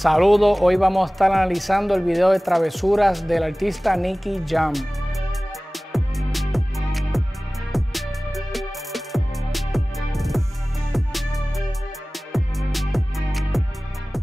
Saludos, hoy vamos a estar analizando el video de travesuras del artista Nicky Jam.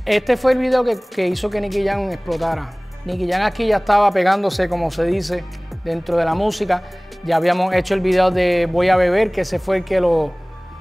Este fue el video que, hizo que Nicky Jam explotara. Nicky Jam aquí ya estaba pegándose, como se dice, dentro de la música. Ya habíamos hecho el video de Voy a beber, que ese fue el que lo,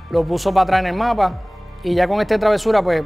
lo puso para atrás en el mapa. Y ya con esta travesura, pues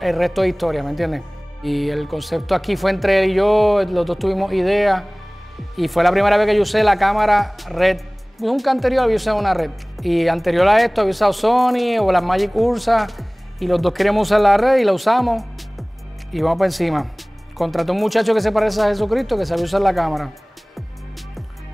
el resto es historia, ¿me entiendes? Y el concepto aquí fue entre él y yo, los dos tuvimos ideas. Y fue la primera vez que yo usé la cámara red. Nunca anterior había usado una red. Y anterior a esto había usado Sony o la Magic Ursa y los dos queríamos usar la red y la usamos y vamos para encima. Contrató un muchacho que se parece a Jesucristo que sabía usar la cámara.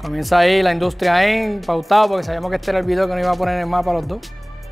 Comienza ahí la industria en pautado porque sabíamos que este era el video que nos iba a poner en el mapa los dos.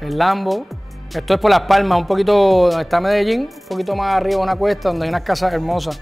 El Lambo. Esto es por Las Palmas, un poquito donde está Medellín, un poquito más arriba una cuesta donde hay unas casas hermosas.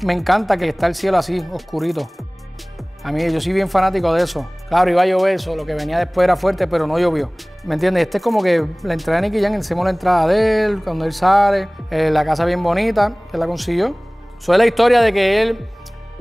Me encanta que está el cielo así, oscurito. A mí, yo soy bien fanático de eso. Claro, iba a llover eso, lo que venía después era fuerte, pero no llovió. ¿Me entiendes? Este es como que la entrada de Nicky Jam, hicimos la entrada de él, cuando él sale, eh, la casa bien bonita, que la consiguió. Es la historia de que él,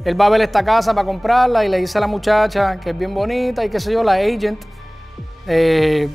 él va a ver esta casa para comprarla y le dice a la muchacha que es bien bonita y qué sé yo, la agent, eh,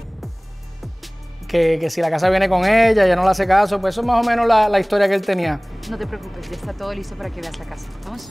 que, si la casa viene con ella, ya no le hace caso, pues eso es más o menos la, la historia que él tenía. No te preocupes, ya está todo listo para que veas la casa. ¿Vamos?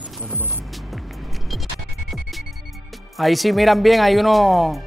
Ahí sí miran bien, hay unos,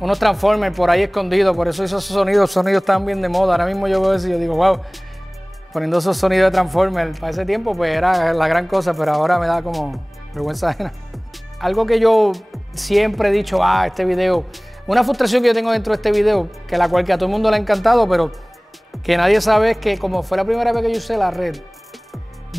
unos Transformers por ahí escondidos, por eso esos sonidos, los sonidos están bien de moda. Ahora mismo yo veo eso y yo digo, wow, poniendo esos sonidos de Transformers, para ese tiempo pues era la gran cosa, pero ahora me da como vergüenza ajena. Algo que yo siempre he dicho, ah, este video, una frustración que yo tengo dentro de este video, que la cual que a todo el mundo le ha encantado, pero que nadie sabe es que como fue la primera vez que yo usé la red,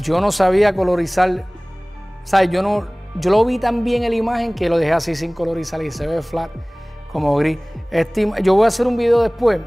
yo no sabía colorizar, sea, yo no, yo lo vi tan bien en la imagen que lo dejé así sin colorizar y se ve flat como gris. Este, yo voy a hacer un video después,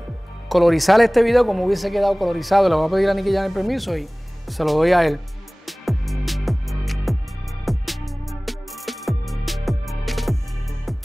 colorizar este video como hubiese quedado colorizado. Le voy a pedir a Nicky Jan el permiso y se lo doy a él.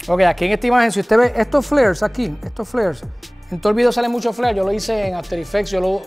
Ok, aquí en esta imagen, si usted ve estos flares aquí, estos flares, en todo el video sale mucho flare, yo lo hice en After Effects, yo lo,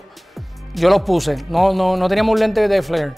yo los puse, no, no, no teníamos un lente de flare.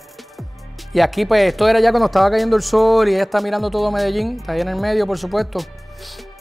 Y aquí, pues, esto era ya cuando estaba cayendo el sol y ella está mirando todo Medellín, está ahí en el medio, por supuesto.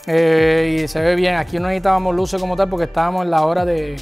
Eh, y se ve bien. Aquí no necesitábamos luces como tal porque estábamos en la hora de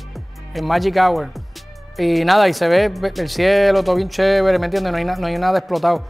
Magic Hour. Y nada, y se ve el cielo, todo bien chévere, ¿me entiendes? No hay, no hay nada explotado.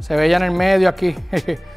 Se ve ya en el medio aquí.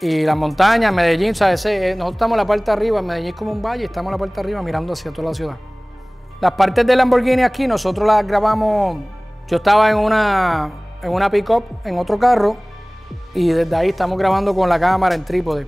y las montañas, Medellín, ¿sabes? Eh, nosotros estamos en la parte de arriba, Medellín es como un valle, estamos en la parte de arriba mirando hacia toda la ciudad. Las partes del Lamborghini aquí, nosotros las grabamos. Yo estaba en una, en una pick-up, en otro carro, y desde ahí estamos grabando con la cámara en trípode.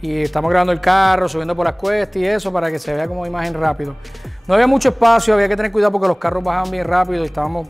Y estamos grabando el carro, subiendo por las cuestas y eso para que se vea como imagen rápido. No había mucho espacio, había que tener cuidado porque los carros bajaban bien rápido y estábamos.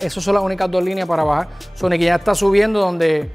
Esas son las únicas dos líneas para bajar. que ya está subiendo donde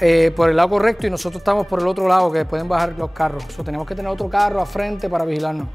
eh, por el lado correcto y nosotros estamos por el otro lado que pueden bajar los carros. tenemos que tener otro carro a frente para vigilarnos.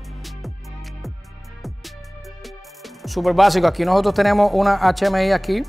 Súper básico. Aquí nosotros tenemos una HMI aquí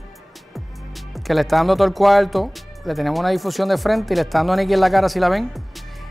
que le está dando todo el cuarto, le tenemos una difusión de frente y le está dando aquí en la cara si la ven.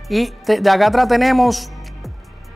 Y de acá atrás tenemos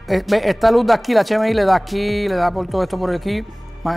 eh, esta luz de aquí, la HMI le da aquí, le da por todo esto por aquí,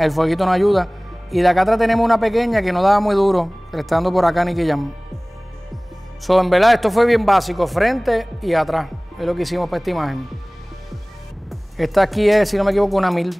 el fueguito no ayuda. Y de acá atrás tenemos una pequeña que no daba muy duro, que le está dando por acá Nicky Jam. So, en verdad, esto fue bien básico, frente y atrás. Es lo que hicimos para esta imagen. Esta aquí es, si no me equivoco, una mil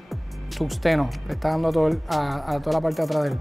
tuxteno. Le está dando a, toda la parte de atrás de él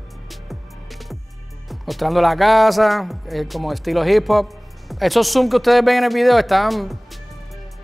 mostrando la casa, eh, como estilo hip hop. Esos zoom que ustedes ven en el video están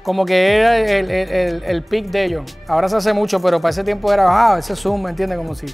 como que era el, el, el, peak de ellos. Ahora se hace mucho, pero para ese tiempo era, ah, ese zoom, ¿me entiendes? Como si,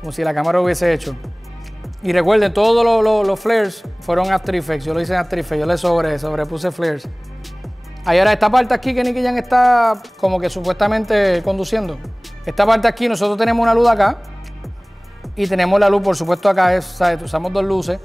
como si la cámara hubiese hecho. Y recuerden, todos los, flares fueron After Effects. Yo lo hice en After Effects, yo le sobre, sobrepuse flares. Ahí ahora esta parte aquí que Nicky Jan está como que supuestamente conduciendo. Esta parte aquí, nosotros tenemos una luz acá y tenemos la luz, por supuesto, acá usamos dos luces.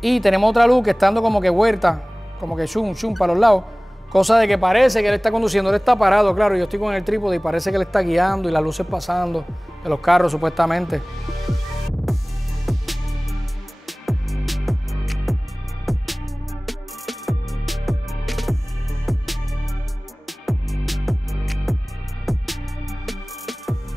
Y tenemos otra luz que está dando como que huerta, como que chum, chum para los lados. Cosa de que parece que él está conduciendo, él está parado, claro, yo estoy con el trípode y parece que él está guiando y las luces pasando de los carros supuestamente.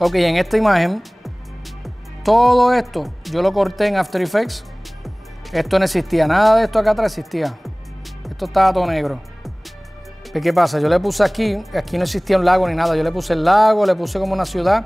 Ok, en esta imagen todo esto yo lo corté en After Effects. Esto no existía, nada de esto acá atrás existía. Esto estaba todo negro. ¿Qué pasa? Yo le puse aquí, aquí no existía un lago ni nada. Yo le puse el lago, le puse como una ciudad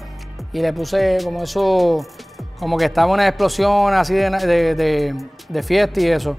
y le puse como eso, como que estaba una explosión así de, de, fiesta y eso.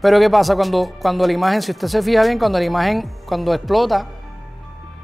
Pero ¿qué pasa? Cuando, cuando la imagen, si usted se fija bien, cuando la imagen, cuando explota,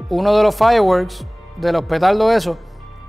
uno de los fireworks, de los petardos eso,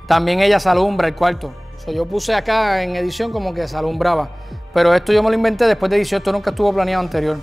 también ella se alumbra el cuarto. yo puse acá en edición como que se alumbraba. Pero esto yo me lo inventé después de edición, esto nunca estuvo planeado anterior.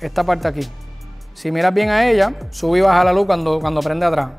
Esta parte aquí. Si miras bien a ella, sube y baja la luz cuando, cuando prende atrás.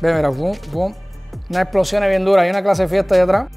Ve, mira, Una explosión bien dura, hay una clase de fiesta ahí atrás.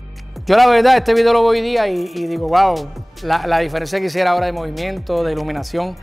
Yo la verdad, este video lo voy hoy día y, digo, wow, la, la, diferencia que hiciera ahora de movimiento, de iluminación,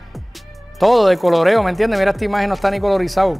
todo, de coloreo, ¿me entiendes? Mira, esta imagen no está ni colorizado.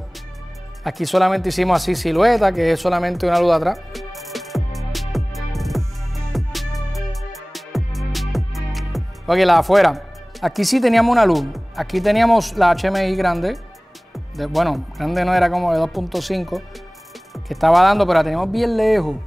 Aquí solamente hicimos así silueta, que es solamente una luz atrás. Ok, la de afuera. Aquí sí teníamos una luz. Aquí teníamos la HMI grande. bueno, grande no era como de 2.5 que estaba dando, pero la teníamos bien lejos.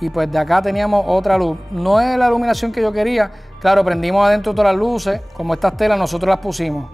Y pues de acá teníamos otra luz. No es la iluminación que yo quería. Claro, prendimos adentro todas las luces. Como estas telas nosotros las pusimos.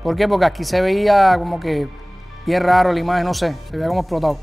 ¿Por qué? Porque aquí se veía como que bien raro la imagen, no sé, se veía como explotado.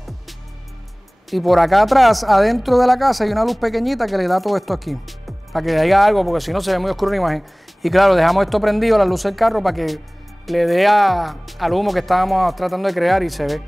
Y por acá atrás, adentro de la casa, hay una luz pequeñita que le da todo esto aquí. Para que haya algo, porque si no se ve muy oscuro la imagen. Y claro, dejamos esto prendido, la luz del carro, para que le dé al humo que estábamos tratando de crear y se ve.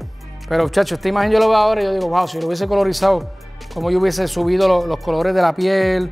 Pero muchachos, esta imagen yo lo veo ahora y yo digo, wow, si lo hubiese colorizado, como yo hubiese subido los, colores de la piel,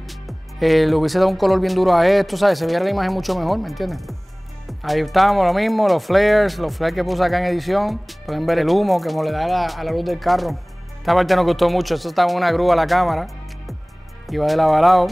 eh, le hubiese dado un color bien duro a esto, ¿sabes? Se viera la imagen mucho mejor, ¿me entiendes? Ahí estamos, lo mismo, los flares, los flares que puse acá en edición. Pueden ver el humo que le da a la luz del carro. Esta parte nos gustó mucho, esto estaba en una grúa la cámara. Iba de lado a lado.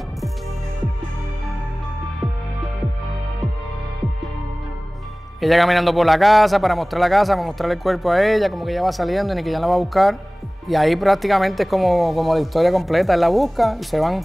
Ella caminando por la casa para mostrar la casa, para mostrarle el cuerpo a ella, como que ella va saliendo y ni que ya la va a buscar. Y ahí prácticamente es como, como la historia completa. Él la busca y se van.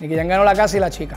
Ni que ya ganó la casa y la chica.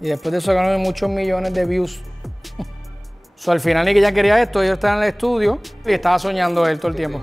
Y después de eso ganó muchos millones de views. so, al final ni que ya quería esto, yo estaba en el estudio y estaba soñando él todo el tiempo.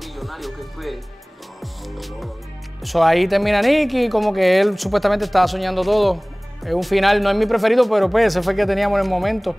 So, ahí termina Nicky, como que él supuestamente estaba soñando todo. Es un final, no es mi preferido, pero pues ese fue el que teníamos en el momento.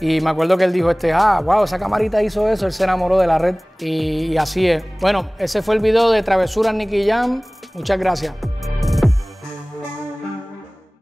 Y me acuerdo que él dijo, este, ah, wow, esa camarita hizo eso, él se enamoró de la red y, así es. Bueno, ese fue el video de Travesuras Nicky Jam. Muchas gracias.